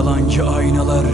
Yalancı aynalar,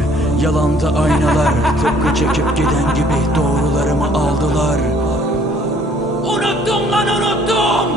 yalanda aynalar Tıpkı çekip giden gibi doğrularımı aldılar. Unuttum lan unuttum!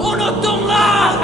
Unuttum lan!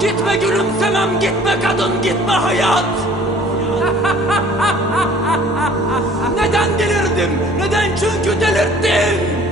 Gitme gülümsemem gitme kadın gitme hayat! Neden delirdim neden çünkü delirttin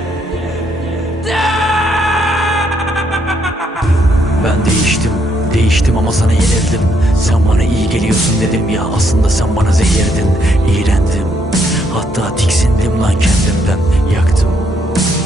Ben değiştim, değiştim ama sana yenildim. Sen bana iyi geliyorsun dedim ya aslında sen bana zehirdin. İğrendim, hatta tiksindim lan kendimden. Yaktım,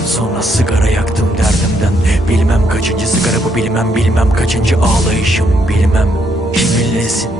sonra sigara yaktım derdimden. Bilmem kaçıncı sigara bu bilmem bilmem kaçıncı ağlayışım Bilmem. Kimin nesin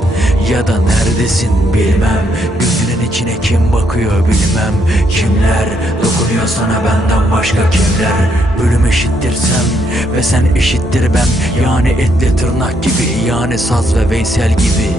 ya da neredesin bilmem. Gözünün içine kim bakıyor bilmem Kimler. Dokunuyor sana benden başka kimler? Ölüm eşittir sen ve sen eşittir ben. Yani etle tırnak gibi yani saz ve veysel gibi.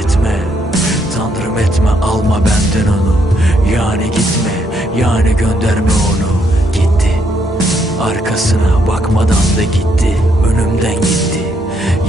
Etme tanrım etme alma benden onu. Yani gitme yani gönderme onu. Gitti. Arkasına bakmadan da gitti. Önümden gitti.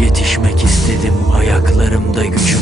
Yetişmek istedim Ayaklarımda gücüm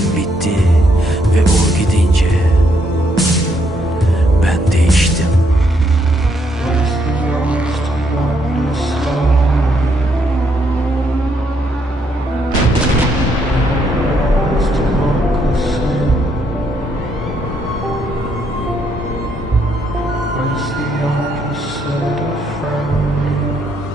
not just set a friend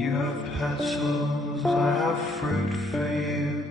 you have petals, I have fruit for you.